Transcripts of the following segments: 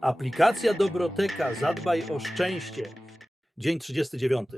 Aplikacja Dobroteka Zadbaj o szczęście. Dzień 39.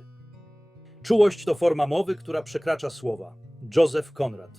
Czułość to forma mowy, która przekracza słowa. Józef Konrad.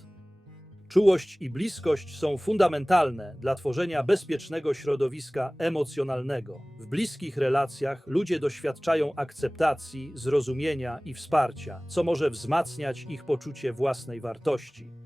Czułość i bliskość są fundamentalne dla tworzenia bezpiecznego środowiska emocjonalnego. W bliskich relacjach ludzie doświadczają akceptacji, zrozumienia i wsparcia, co może wzmacniać ich poczucie własnej wartości.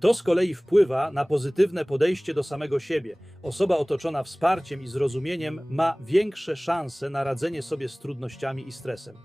To z kolei wpływa na pozytywne podejście do samego siebie. Osoba otoczona wsparciem i zrozumieniem ma większe szanse na radzenie sobie z trudnościami i stresem.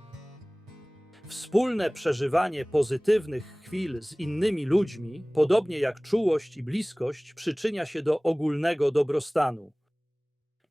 Wspólne przeżywanie pozytywnych chwil z innymi ludźmi, podobnie jak czułość i bliskość, przyczynia się do ogólnego dobrostanu.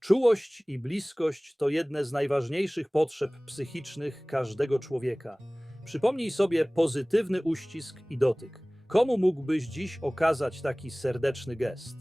Czułość i bliskość to jedne z najważniejszych potrzeb psychicznych każdego człowieka. Przypomnij sobie pozytywny uścisk i dotyk. Komu mógłbyś dziś okazać taki serdeczny gest?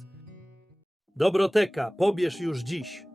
Dobroteka, pobierz już dziś.